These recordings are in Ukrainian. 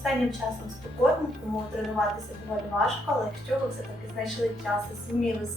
Останнім часом спекотно, тому тренуватися доволі важко, але якщо ви все-таки знайшли час і зуміли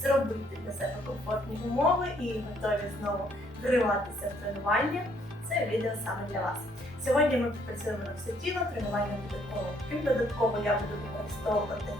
зробити для себе комфортні умови і готові знову вриватися в тренування, це відео саме для вас. Сьогодні ми попрацюємо на все тіло, тренування буде коротким. Додатково я буду використовувати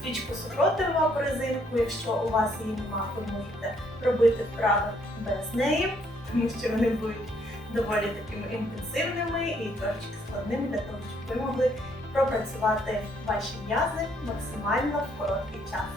стрічку супротиву резинку. Якщо у вас її немає, ви можете робити вправи без неї, тому що вони будуть доволі такими інтенсивними і трошки складними для того, щоб ви могли пропрацювати ваші м'язи максимально в короткий час.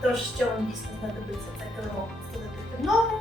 Тож, що вам дійсно знадобиться, це килимок під ноги,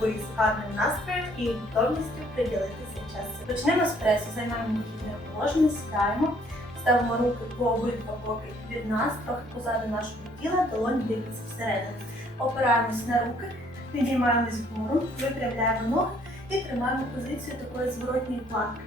ви з гарним настроєм і готовністю приділити свій час. Почнемо з пресу, займаємо вихідне положення, сідаємо, ставимо руки по обидва боки від нас, трохи позаду нашого тіла, долонь дивиться всередину. Опираємось на руки, піднімаємось вгору, випрямляємо ноги і тримаємо позицію такої зворотньої планки.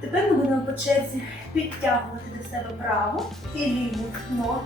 Тепер ми будемо по черзі підтягувати до себе праву і ліву ногу.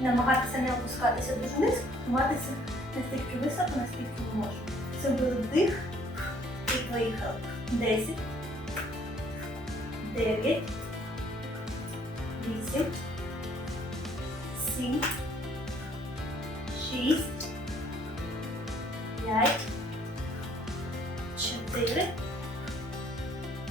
Намагатися не опускатися дуже низько, триматися настільки високо, наскільки ми можемо. Це буде вдих і поїхали. 10, 9, 8, 7, 6, 5, 4,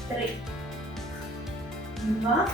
3, 2,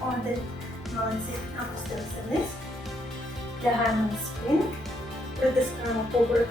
1. Молодці. Опустилися вниз. Лягаємо на спину. Притискаємо поверх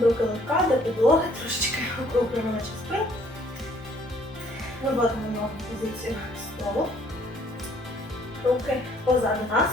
до килимка, до підлоги, трошечки округлюємо наче спину. Виводимо ногу позицію столу. Руки позаду нас.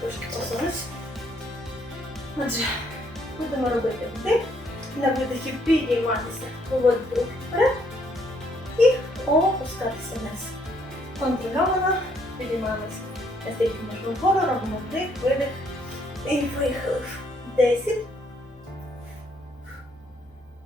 Трошки посунусь. Отже, будемо робити вдих. На видихі підійматися, виводити руки вперед. І опускатися вниз. Контрольовано, підіймаємося настільки можемо вгору, робимо вдих, видих. І виїхали. 10,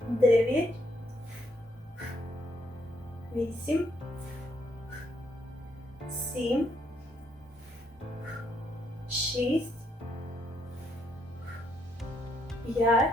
9, 8, 7, 6, 5,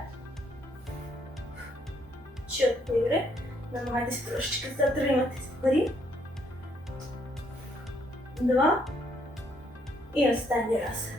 4. Намагайтесь трошечки затриматись вгорі. Два. І останній раз.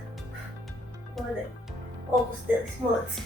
Один. Опустились. Молодці.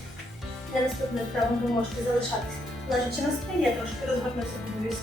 Для наступної вправи ви можете залишатися. Лежачи на спині, я трошки розгорнуся, подивлюсь,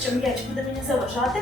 що м'яч буде мені заважати.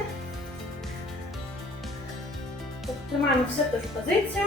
Тримаємо все ту ж позицію.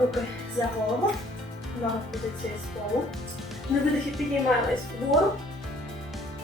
Руки за голову. Ноги в позиції столу. На видихі підіймаємось вгору.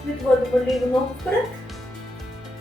Відводимо ліву ногу вперед.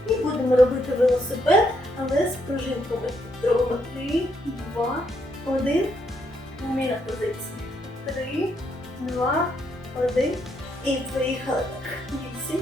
І будемо робити велосипед, але з пружинками. Робимо 3, 2, 1. Зміна позиції. 3, 2, 1. І поїхали так. 8.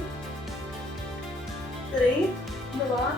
3, 2,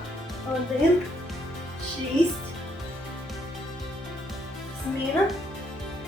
1. 6. Зміна.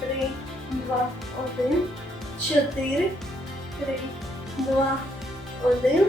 3, 2, 1. 4, 3, 2, 1.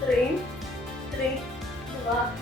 3, 3, 2,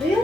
1.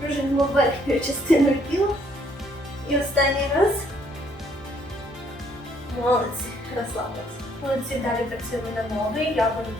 Пружимо верхньою частиною тіла. І останній раз. Молодці, розслабилися. Молодці, далі працюємо на ноги. Я буду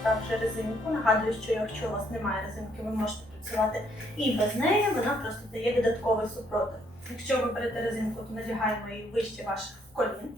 вправ вже резинку. Нагадую, що якщо у вас немає резинки, ви можете працювати і без неї. Вона просто дає додатковий супротив. Якщо ви берете резинку, то надягаємо її вище ваших колін.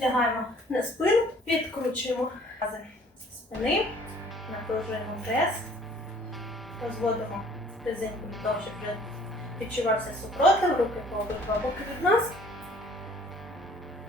Лягаємо на спину, підкручуємо рази спини, напружуємо прес, розводимо резинку для того, щоб відчувався супротив, руки по обидва боки від нас.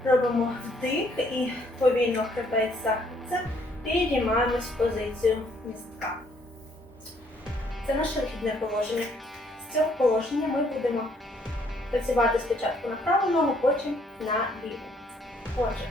Робимо вдих і повільно хребець західця. Підіймаємось в позицію містка. Це наше вихідне положення. З цього положення ми будемо працювати спочатку на праву ногу, потім на ліву. Отже,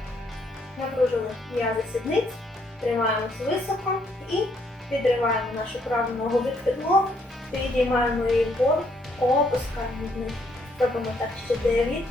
напружили м'язи сідниць, тримаємося високо і підриваємо нашу праву ногу від підлоги, підіймаємо її вгору, опускаємо вниз. Робимо так ще 9.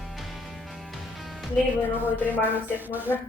Лівою ногою тримаємося як можна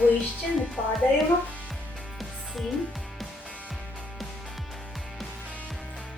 вище, не падаємо. 7.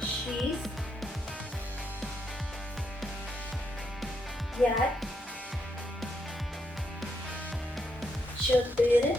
6. 5. чотири,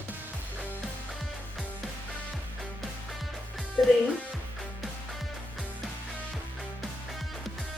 три,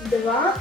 два,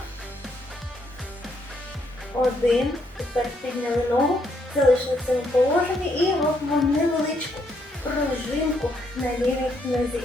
один. Тепер підняли ногу, залишили цьому положенні і робимо невеличку пружинку на лівій нозі.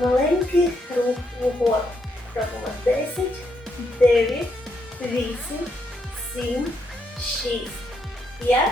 Маленький рух вгору. Робимо 10, 9, 8, 7, 6, 5.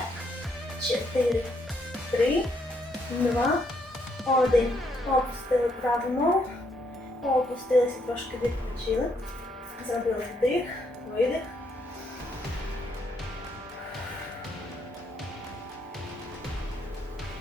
4, 3, 2, 1. Опустили праву ногу. Опустилися, трошки відпочили. Зробили вдих, видих.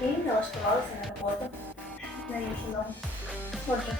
І налаштувалися на роботу на інші ноги. Отже,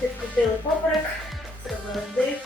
підкрутили поперек, зробили вдих,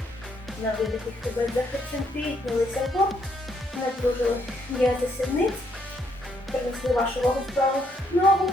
на видихі хребет за хребцем, піднялися вгору, напружили м'язи сідниць, перенесли вашу вагу в ногу,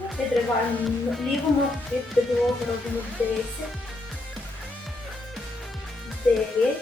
і підриваємо ліву ногу під підлогу, робимо 10, 9,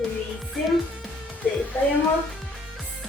8, дихаємо,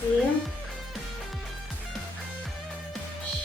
7,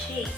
6,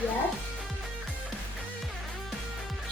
5,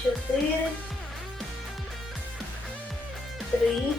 4, 3,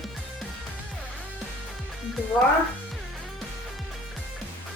2,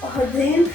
1.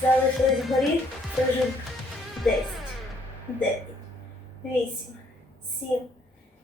Залишились вгорі. Пружинка. 10, 9, 8, 7,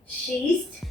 6,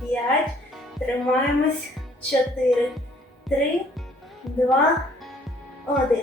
5. Тримаємось. 4, 3, 2, 1.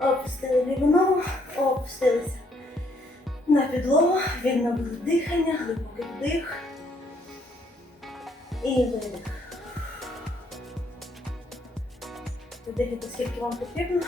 Опустили ліву опустилися на підлогу, відновили дихання, глибокий вдих і видих. Видихайте, скільки вам потрібно.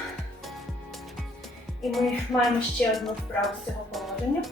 І ми маємо ще одну вправу з цього положення.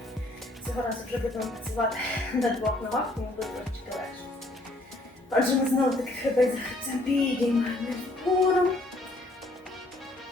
Цього разу вже будемо працювати на двох ногах, мені буде трошки легше. Отже, ми знову таки хребет за хребцем підіймаємо вгору.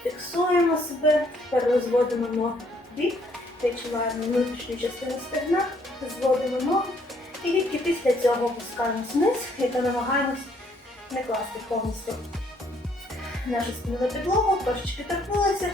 Фіксуємо себе, тепер розводимо ноги бік, відчуваємо внутрішню частину стегна, зводимо ноги і тільки після цього опускаємось вниз і намагаємось не класти повністю нашу спину на підлогу, трошечки торкнулися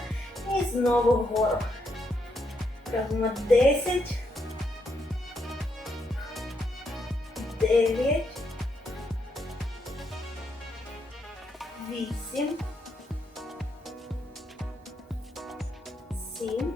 і знову вгору. Робимо 10, 9, 8, 7,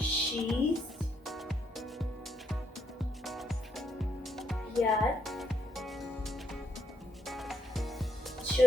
6,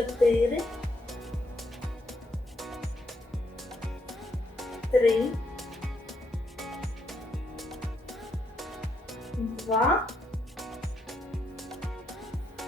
4, 3, 2,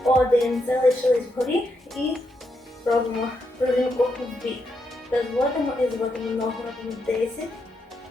1. Залишились вгорі і робимо пружинку в бік. Розводимо і зводимо ногу. Робимо 10,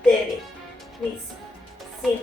9, 8, 7,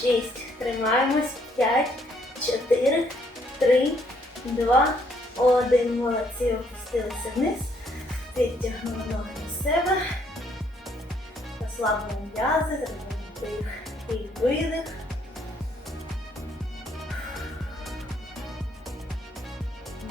6. Тримаємось. 5, 4, 3, 2, 1. Молодці. Опустилися вниз. Підтягнули ноги до себе. Розслабили м'язи, зробили вдих і видих.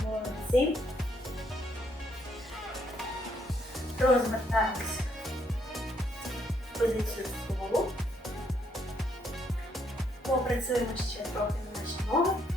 Молодці. Розвертаємось в позицію столу. Попрацюємо ще трохи на наші ноги.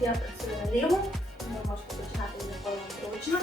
Я працюю на ліву, ви можете починати вам зручно.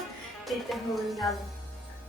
Підтягнули м'язи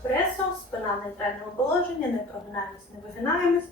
пресу, спина в нейтральному положенні, не прогинаємось, не вигинаємось.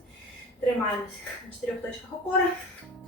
Тримаємось на чотирьох точках опори.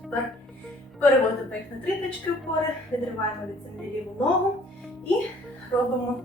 Тепер переводимо їх на три точки опори, відриваємо від землі ліву ногу і робимо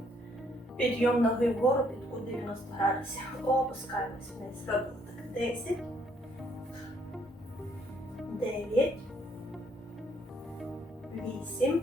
підйом ноги вгору під кут 90 градусів. Опускаємось вниз. Робимо так 10, 9, 8.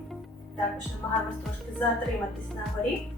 Також намагаємось трошки затриматись на горі.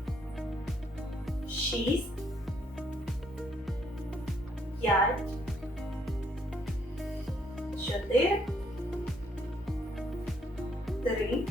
6, 5, 4, 3,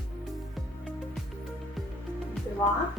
2,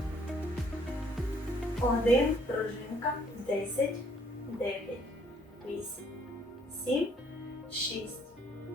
1, пружинка, 10, 9, 8, 7, 6,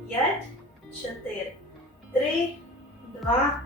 5, 4, 3, 2,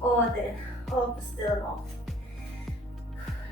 1. Опустили ногу.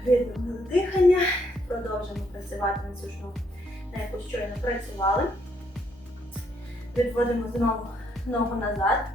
Відновили дихання. Продовжимо працювати на цю ж на яку щойно працювали. Відводимо знову ногу назад.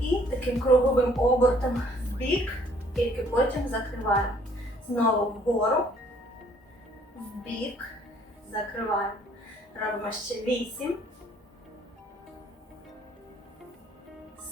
І таким круговим обертом в бік, тільки потім закриваємо. Знову вгору, в бік, закриваємо. Робимо ще 8.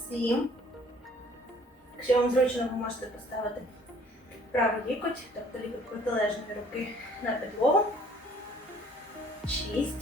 7. Якщо вам зручно, ви можете поставити правий лікоть, тобто лікоть протилежної руки на підлогу. 6.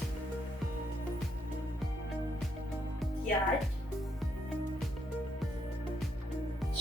5.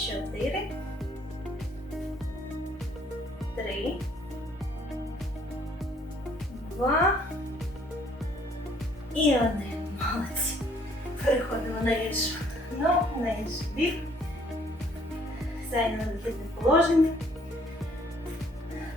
4. 3. 2. І один. Молодці. Переходимо на іншу ногу, на інший бік. Зайняли дитинне положення.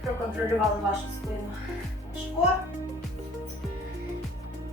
Проконтролювали вашу спину, ваш кор.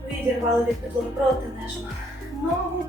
Відірвали від підлоги протилежну ногу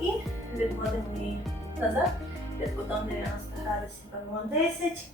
і відводимо її назад під кутом 90 градусів. Робимо 10,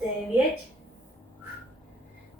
9,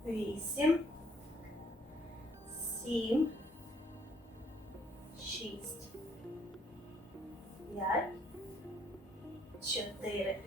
8, 7, 6, 5, 4,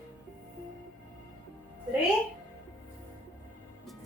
3,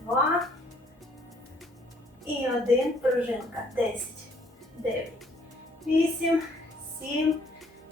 2 і 1. Пружинка. 10, 9, 8, 7,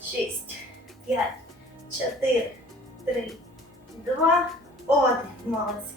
6, 5, 4, 3, 2, 1. Молодці.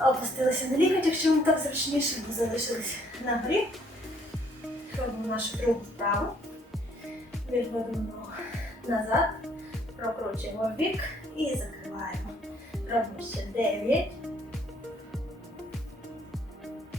Опустилися на лікоть, якщо вам так зручніше, бо залишились на грі. Робимо нашу другу вправу. Відводимо назад, прокручуємо бік і закриваємо. Робимо ще 9,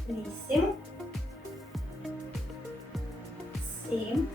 8, 7,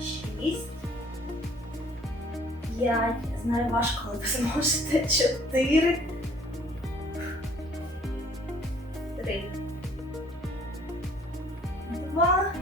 6, 5, я знаю важко, але ви зможете. 4, 3, 2,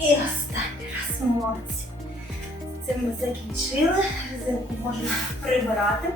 і останній раз молодці. Цим ми закінчили. Резинку можемо прибирати.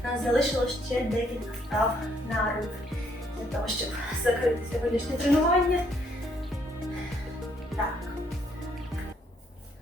У нас залишилось ще декілька вправ на руки для того, щоб закрити сьогоднішнє тренування. Так.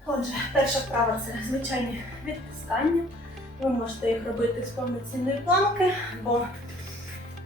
Отже, перша вправа це звичайні відтискання. Ви можете їх робити з повноцінної планки або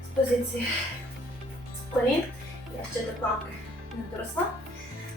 з позиції з колін. Я ще до планки не доросла.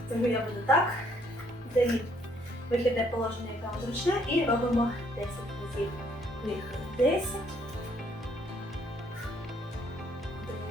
Тому я буду так. Девід вихідне положення, яке вам зручне, і робимо 10 разів. Вихід 10.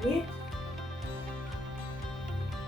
9.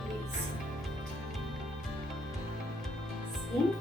8. 7.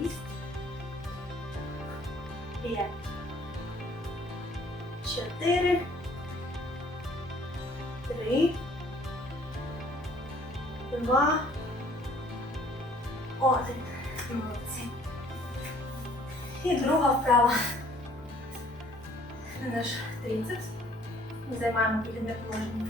6. 5. 4. 3. Два. Один. Молодці. І друга вправа. Наш трицепс. Ми займаємо підійне положення,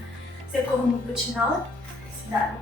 з якого ми починали. Сідаємо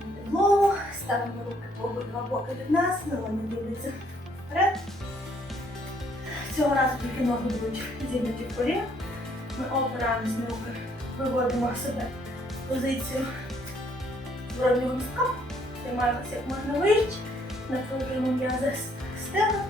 на підлогу, ставимо руки по обидва боки від нас, долоні дивляться вперед. Цього разу тільки ноги будуть зігнуті в коліна. Ми опираємось на руки, виводимо себе в позицію зворотнього містка. Тримаємося як можна вище, напружуємо м'язи стегна.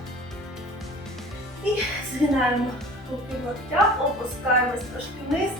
І згинаємо руки в локтях, опускаємось трошки вниз,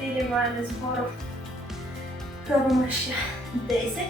піднімаємось вгору. Робимо ще 10,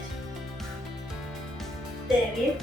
9,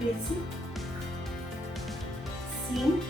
8, 7,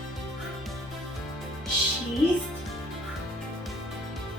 6,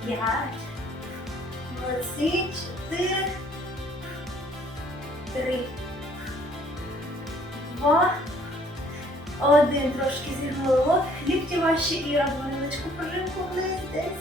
5, Молодці. Чотири. Три. Два. Один. Трошки зігнули лоб. Лікті ваші і робимо невеличку пружинку вниз. Десять,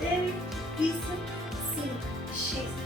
дев'ять, вісім, сім, шість,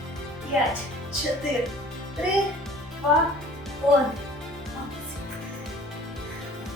п'ять, чотири, три, два, один. Молодці.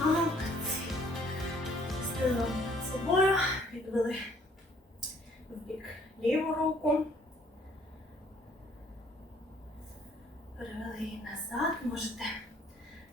Молодці. Стелили над собою. Відвели в бік ліву руку. Перевели її назад. Можете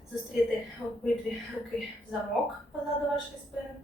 зустріти обидві руки в замок позаду вашої спини.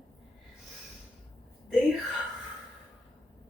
Вдих,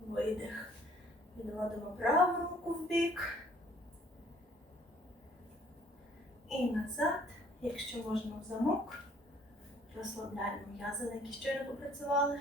видих. Відводимо праву руку в бік. І назад, якщо можемо в замок. Розслабляємо м'язи, на які щойно попрацювали.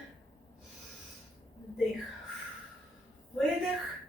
Вдих, видих.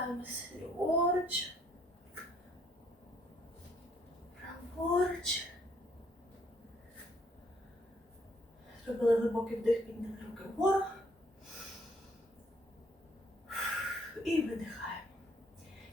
Опускаємось ліворуч. Праворуч. Зробили глибокий вдих, підняли руки вгору. І видихаємо.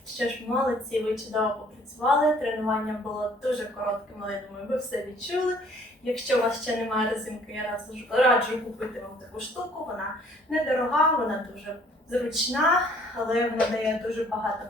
Що ж, молодці, ви чудово попрацювали. Тренування було дуже коротким, але я думаю, ви все відчули. Якщо у вас ще немає резинки, я раджу купити вам таку штуку. Вона недорога, вона дуже зручна, але мене дає дуже багато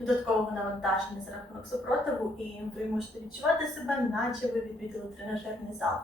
додаткового навантаження за рахунок супротиву, і ви можете відчувати себе, наче ви відвідали тренажерний зал.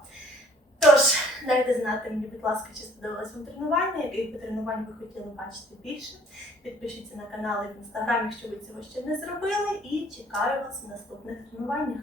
Тож, дайте знати мені, будь ласка, чи сподобалось вам тренування, яких би тренувань ви хотіли бачити більше. Підпишіться на канал і в інстаграм, якщо ви цього ще не зробили, і чекаю вас у наступних тренуваннях.